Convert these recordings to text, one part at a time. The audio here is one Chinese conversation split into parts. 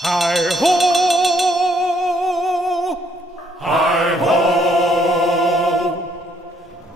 海鸥，海鸥，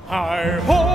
海鸥。